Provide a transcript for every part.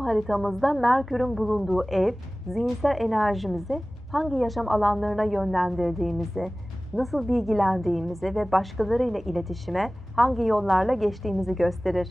haritamızda Merkür'ün bulunduğu ev, zihinsel enerjimizi hangi yaşam alanlarına yönlendirdiğimizi, nasıl bilgilendiğimizi ve başkalarıyla iletişime hangi yollarla geçtiğimizi gösterir.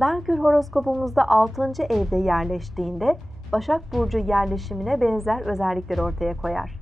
Merkür horoskopumuzda 6. evde yerleştiğinde Başak Burcu yerleşimine benzer özellikler ortaya koyar.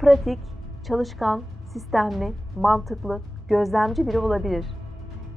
Pratik, çalışkan, sistemli, mantıklı, gözlemci biri olabilir.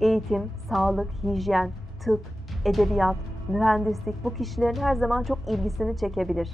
Eğitim, sağlık, hijyen, tıp, edebiyat, mühendislik bu kişilerin her zaman çok ilgisini çekebilir.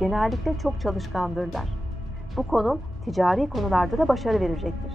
Genellikle çok çalışkandırlar. Bu konum ticari konularda da başarı verecektir.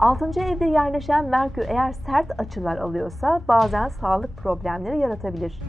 6. evde yerleşen Merkür eğer sert açılar alıyorsa bazen sağlık problemleri yaratabilir.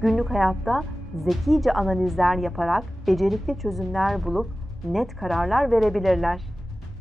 Günlük hayatta zekice analizler yaparak becerikli çözümler bulup net kararlar verebilirler.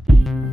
İlk